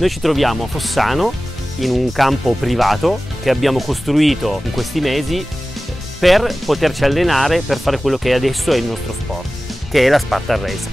Noi ci troviamo a Fossano in un campo privato che abbiamo costruito in questi mesi per poterci allenare per fare quello che adesso è il nostro sport, che è la Spartan Race.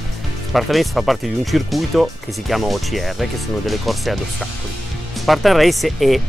Spartan Race fa parte di un circuito che si chiama OCR, che sono delle corse ad ostacoli. Spartan Race è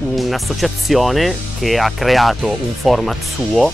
un'associazione che ha creato un format suo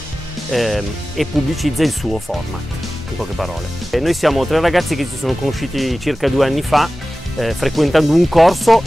ehm, e pubblicizza il suo format, in poche parole. E noi siamo tre ragazzi che si sono conosciuti circa due anni fa eh, frequentando un corso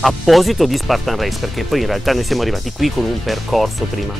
apposito di Spartan Race, perché poi in realtà noi siamo arrivati qui con un percorso prima.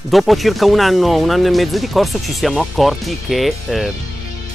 Dopo circa un anno, un anno e mezzo di corso ci siamo accorti che eh,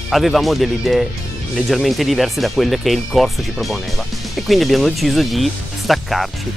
avevamo delle idee leggermente diverse da quelle che il corso ci proponeva e quindi abbiamo deciso di staccarci.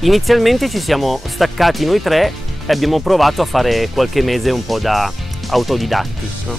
Inizialmente ci siamo staccati noi tre e abbiamo provato a fare qualche mese un po' da autodidatti. No?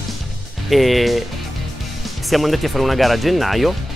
E siamo andati a fare una gara a gennaio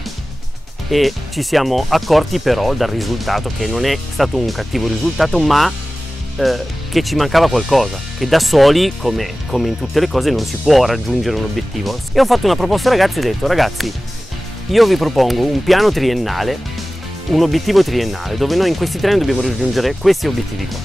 e ci siamo accorti però dal risultato che non è stato un cattivo risultato ma eh, che ci mancava qualcosa, che da soli, come, come, in tutte le cose, non si può raggiungere un obiettivo. E ho fatto una proposta ai ragazzi e ho detto ragazzi, io vi propongo un piano triennale, un obiettivo triennale, dove noi in questi tre anni dobbiamo raggiungere questi obiettivi qua.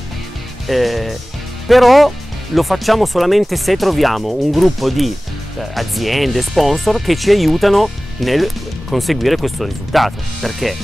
Eh, però lo facciamo solamente se troviamo un gruppo di eh, aziende, sponsor che ci aiutano nel conseguire questo risultato, perché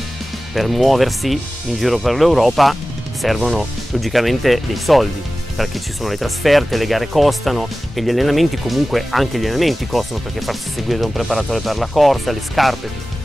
per muoversi in giro per l'Europa servono logicamente dei soldi, perché ci sono le trasferte, le gare costano e gli allenamenti comunque anche gli allenamenti costano perché farsi seguire da un preparatore per la corsa, le scarpe.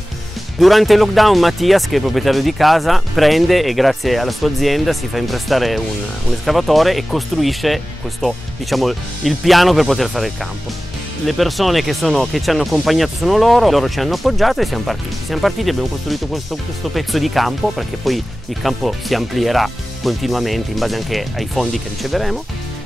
Durante il lockdown Mattias, che è proprietario di casa, prende e grazie alla sua azienda si fa imprestare un, un escavatore e costruisce questo, diciamo, il piano per poter fare il campo le persone che, sono, che, ci hanno accompagnato sono loro, loro ci hanno appoggiato e siamo partiti. Siamo partiti, abbiamo costruito questo, questo pezzo di campo perché poi il campo si amplierà continuamente in base anche ai fondi che riceveremo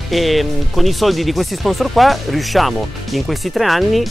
e mm, con i soldi di questi sponsor qua riusciamo in questi tre anni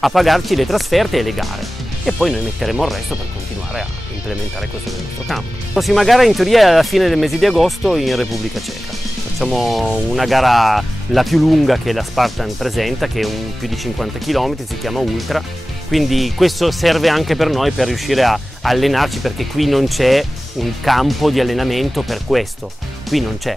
a pagarci le trasferte e le gare e poi noi metteremo il resto per continuare a implementare questo nel nostro campo. La prossima gara in teoria è alla fine del mese di agosto in Repubblica Ceca facciamo una gara la più lunga che la Spartan presenta, che è un più di 50 km, si chiama Ultra, quindi questo serve anche per noi per riuscire a allenarci perché qui non c'è un campo di allenamento per questo, qui non c'è.